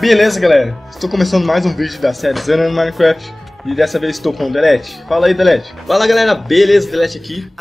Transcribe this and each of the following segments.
Beleza, galera? Estou começando mais um vídeo da série Zerando Minecraft e dessa vez estou com o Delete. Fala aí, Delete. Fala galera, beleza? Delete aqui.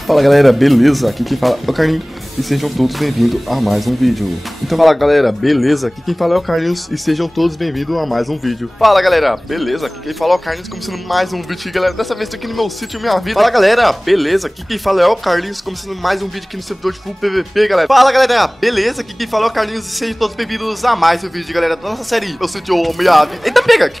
Fala galera, beleza? Aqui quem fala é o Carlinhos e sejam todos bem-vindos a mais um vídeo. Então fala galera, beleza? Aqui quem fala é o Carlinhos e sejam todos bem-vindos a mais um vídeo. Fala galera, beleza? Aqui quem fala é o Carlinhos começando mais um vídeo aqui, galera. Dessa vez tô aqui no meu sítio Minha Vida. Fala galera, beleza? Aqui quem fala é o Carlinhos começando mais um vídeo aqui no servidor de Full PVP, galera. Fala galera, beleza? Aqui quem fala é o Carlinhos e sejam todos bem-vindos a mais um vídeo, galera, da nossa série Meu Sítio Minha Vida. Eita, pega! Que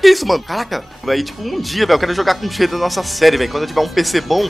que é isso, mano? Caraca, velho, tipo um dia, velho, eu quero jogar com cheiro da nossa série, velho. Quando eu tiver um PC bom,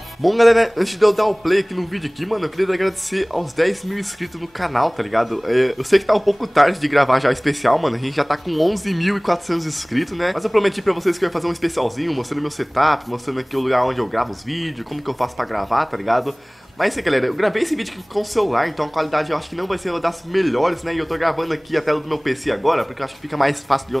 Bom, galera, antes de eu dar o play aqui no vídeo aqui, mano, eu queria agradecer aos 10 mil inscritos no canal, tá ligado? É, eu sei que tá um pouco tarde de gravar já o especial, mano, a gente já tá com 11.400 inscritos, né? Mas eu prometi pra vocês que eu ia fazer um especialzinho, mostrando meu setup, mostrando aqui o lugar onde eu gravo os vídeos, como que eu faço pra gravar, tá ligado? Mas assim, galera, eu gravei esse vídeo com o celular, então a qualidade eu acho que não vai ser uma das melhores, né? E eu tô gravando aqui a tela do meu PC agora, porque eu acho que fica mais fácil de eu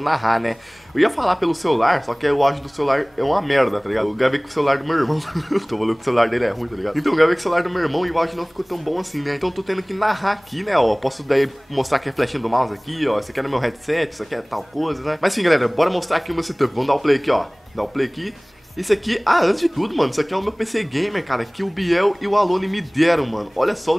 narrar, né? Eu ia falar pelo celular, só que o áudio do celular é uma merda, tá ligado? Eu gravei com o celular do meu irmão. tô falando que o celular dele é ruim, tá ligado? Então eu gravei com o celular do meu irmão e o áudio não ficou tão bom assim, né? Então eu tô tendo que narrar aqui, né? Ó, posso daí mostrar aqui a flechinha do mouse aqui, ó. Esse aqui é no meu headset, isso aqui é tal coisa, né? Mas sim, galera, bora mostrar aqui o meu setup. Vamos dar o play aqui, ó. Dar o play aqui. Isso aqui, ah, antes de tudo, mano, isso aqui é o meu PC Gamer, cara, que o Biel e o Alone me deram, mano. Olha só o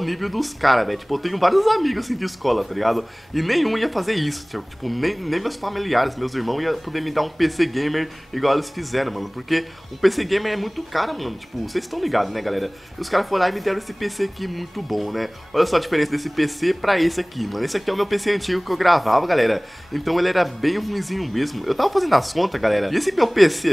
nível dos caras, velho. Tipo, eu tenho vários amigos assim de escola, tá ligado? E nenhum ia fazer isso, tipo, nem, nem meus familiares, meus irmãos iam poder me dar um PC Gamer igual eles fizeram, mano. Porque um PC Gamer é muito caro, mano. Tipo, vocês estão ligados, né, galera? E os caras foram lá e me deram esse PC aqui muito bom, né? Olha só a diferença desse PC pra esse aqui, mano. Esse aqui é o meu PC antigo que eu gravava, galera. Então ele era bem ruimzinho mesmo. Eu tava fazendo as contas, galera. E esse meu PC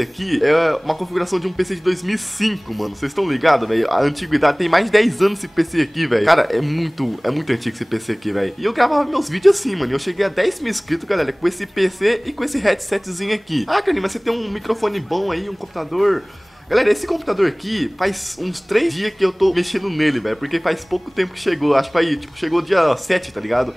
aqui é uma configuração de um PC de 2005, mano. Vocês estão ligados, velho? A antiguidade tem mais de 10 anos esse PC aqui, velho. Cara, é muito, é muito antigo esse PC aqui, velho. E eu gravava meus vídeos assim, mano. Eu cheguei a 10 mil inscritos, galera, com esse PC e com esse headsetzinho aqui. Ah, Carlinhos, mas você tem um microfone bom aí, um computador. Galera, esse computador aqui faz uns 3 dias que eu tô mexendo nele, velho. Porque faz pouco tempo que chegou. Acho que aí, tipo, chegou dia 7, tá ligado?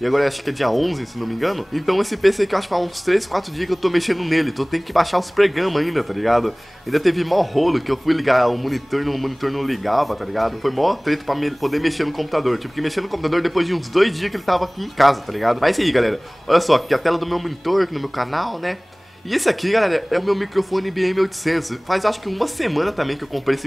E agora acho que é dia 11, se não me engano. Então esse PC aqui eu acho que faz uns 3, 4 dias que eu tô mexendo nele. Tô tendo que baixar os programas ainda, tá ligado? Ainda teve mó rolo que eu fui ligar o monitor e o monitor não ligava, tá ligado? Foi mó treta pra me poder mexer no computador. Tipo, que mexer no computador depois de uns dois dias que ele tava aqui em casa, tá ligado? Mas é aí, galera. Olha só, aqui a tela do meu monitor, aqui no meu canal, né? E esse aqui, galera, é o meu microfone BM800. Faz acho que uma semana também que eu comprei esse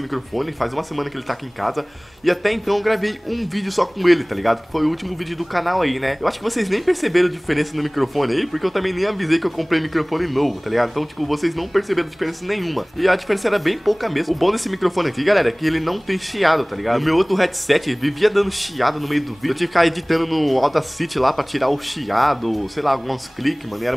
microfone, faz uma semana que ele tá aqui em casa. E até então eu gravei um vídeo só com ele, tá ligado? Que foi o último vídeo do canal aí, né? Eu acho que vocês nem perceberam a diferença no microfone aí, porque eu também nem avisei que eu comprei microfone novo, tá ligado? Então, tipo, vocês não perceberam diferença nenhuma. E a diferença era bem pouca mesmo. O bom desse microfone aqui, galera, é que ele não tem chiado, tá ligado? O meu outro headset vivia dando chiado no meio do vídeo. Eu tive que ficar editando no Audacity lá pra tirar o chiado, sei lá, alguns cliques, mano. E era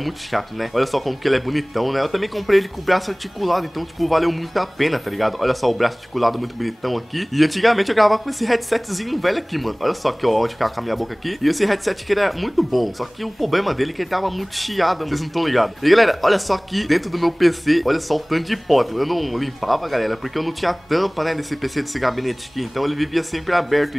muito chato, né? Olha só como que ele é bonitão, né? Eu também comprei ele com o braço articulado, então, tipo, valeu muito a pena, tá ligado? Olha só o braço articulado muito bonitão aqui. E antigamente eu gravava com esse headsetzinho velho aqui, mano. Olha só aqui, ó, onde ficava com a minha boca aqui. E esse headset aqui era muito bom, só que o problema dele é que ele tava muito chiado, vocês não estão ligados. E galera, olha só aqui dentro do meu PC, olha só o tanto de pó. Eu não limpava, galera, porque eu não tinha tampa, né, desse PC, desse gabinete aqui. Então ele vivia sempre aberto,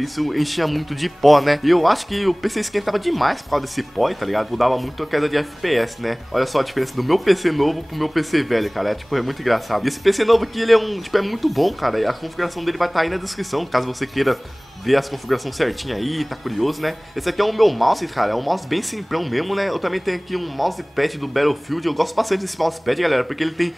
e isso enchia muito de pó, né? E eu acho que o PC esquentava demais por causa desse pó, tá ligado? Mudava muito a queda de FPS, né? Olha só a diferença do meu PC novo pro meu PC velho, cara. É tipo, é muito engraçado. E esse PC novo aqui, ele é um, tipo, é muito bom, cara. A configuração dele vai estar aí na descrição, caso você queira ver as configurações certinho aí, tá curioso, né? Esse aqui é o meu mouse, cara, é um mouse bem simplão mesmo, né? Eu também tenho aqui um mousepad do Battlefield, eu gosto bastante desse mousepad, galera, porque ele tem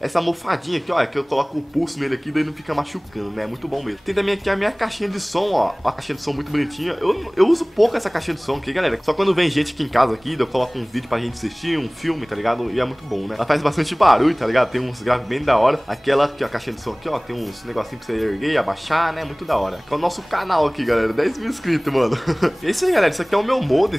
essa almofadinha aqui, ó, que eu coloco o pulso nele aqui, daí não fica machucando, né? Muito bom mesmo. Tem também aqui a minha caixinha de som, ó, ó a caixinha de som muito bonitinha. Eu, eu uso pouco essa caixinha de som aqui, galera, só quando vem gente aqui em casa aqui, eu coloco um vídeo pra gente assistir, um filme, tá ligado? E é muito bom, né? Ela faz bastante barulho, tá ligado? Tem uns graves bem da hora. Aquela aqui, ó, a caixinha de som aqui, ó, tem uns negocinhos pra você erguer e abaixar, né? Muito da hora. Que é o nosso canal aqui, galera, 10 mil inscritos, mano. é isso aí, galera. Isso aqui é o meu modem.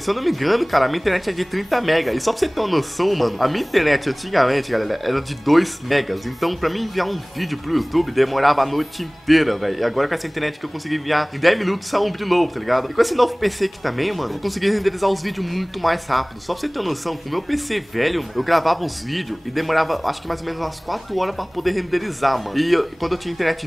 Se eu não me engano, cara, a minha internet é de 30 mega. E só pra você ter uma noção, mano, a minha internet antigamente, galera, era de 2 megas. Então, pra mim enviar um vídeo pro YouTube, demorava a noite inteira, velho. E agora com essa internet que eu consegui enviar em 10 minutos, sai um vídeo novo, tá ligado? E com esse novo PC aqui também, mano, eu consegui renderizar os vídeos muito mais rápido. Só pra você ter uma noção, com o meu PC velho, mano, eu gravava os vídeos e demorava, acho que mais ou menos umas 4 horas pra poder renderizar, mano. E eu, quando eu tinha internet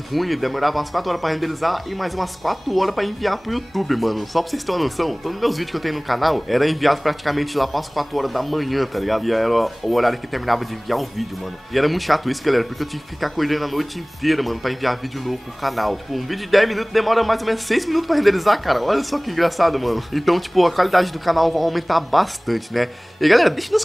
ruim, demorava umas 4 horas pra renderizar e mais umas 4 horas pra enviar pro YouTube, mano. Só pra vocês terem uma noção, todos os meus vídeos que eu tenho no canal era enviado praticamente lá pras 4 horas da manhã, tá ligado? E era o horário que terminava de enviar o vídeo, mano. E era muito chato isso, galera, porque eu tinha que ficar acordando a noite inteira, mano, pra enviar vídeo novo pro canal. Tipo, um vídeo de 10 minutos demora mais ou menos 6 minutos pra renderizar, cara. Olha só que engraçado, mano. Então, tipo, a qualidade do canal vai aumentar bastante, né? E galera, deixa nos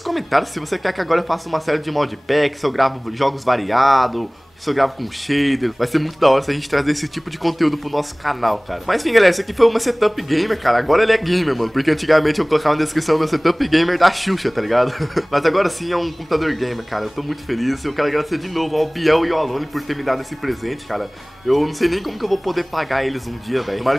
comentários se você quer que agora eu faça uma série de modpack, se eu gravo jogos variados, se eu gravo com shader. Vai ser muito da hora se a gente trazer esse tipo de conteúdo pro nosso canal, cara. Mas enfim, galera, isso aqui foi uma setup gamer, cara. Agora ele é gamer, mano. Porque antigamente eu colocava na descrição meu setup gamer da Xuxa, tá ligado? Mas agora sim é um computador gamer, cara. Eu tô muito feliz. Eu quero agradecer de novo ao Biel e ao Alone por ter me dado esse presente, cara. Eu não sei nem como que eu vou poder pagar eles um dia, velho. Tomara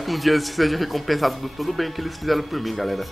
que um dia eles sejam recompensados do todo o bem que eles fizeram por mim, galera.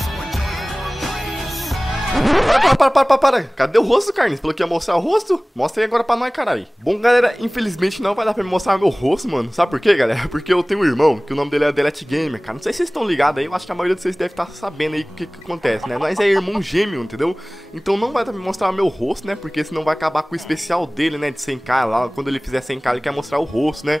Para, para, para, para, para. Cadê o rosto, Carnes? Falou que ia mostrar o rosto? Mostra aí agora pra nós, caralho. Bom, galera, infelizmente não vai dar pra mostrar meu rosto, mano. Sabe por quê, galera? Porque eu tenho um irmão, que o nome dele é Delete Gamer, cara. Não sei se vocês estão ligados aí, eu acho que a maioria de vocês deve estar sabendo aí o que, que acontece, né? Nós é irmão gêmeo, entendeu? Então não vai dar pra mostrar meu rosto, né? Porque senão vai acabar com o especial dele, né? De 100k lá. Quando ele fizer 100k, ele quer mostrar o rosto, né?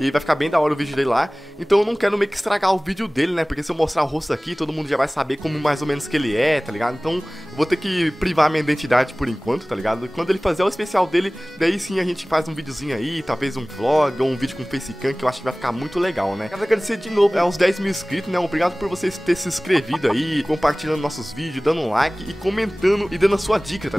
E vai ficar bem da hora o vídeo dele lá. Então eu não quero meio que estragar o vídeo dele, né? Porque se eu mostrar o rosto aqui, todo mundo já vai saber como mais ou menos que ele é, tá ligado? Então vou ter que privar minha identidade por enquanto, tá ligado? Quando ele fazer o especial dele, daí sim a gente faz um videozinho aí, talvez um vlog ou um vídeo com facecam, que eu acho que vai ficar muito legal, né? Quero agradecer de novo aos 10 mil inscritos, né? Obrigado por vocês terem se inscrevido aí, compartilhando nossos vídeos, dando um like e comentando e dando a sua dica, tá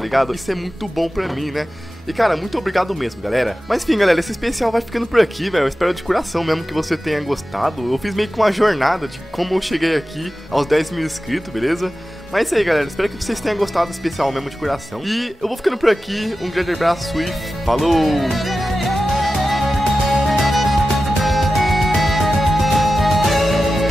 ligado? Isso é muito bom pra mim, né? E cara, muito obrigado mesmo, galera. Mas enfim, galera, esse especial vai ficando por aqui, velho. Eu espero de coração mesmo que você tenha gostado. Eu fiz meio que uma jornada de como eu cheguei aqui aos 10 mil inscritos, beleza? Mas é isso aí, galera. Espero que vocês tenham gostado do especial mesmo de coração. E eu vou ficando por aqui. Um grande abraço e falou!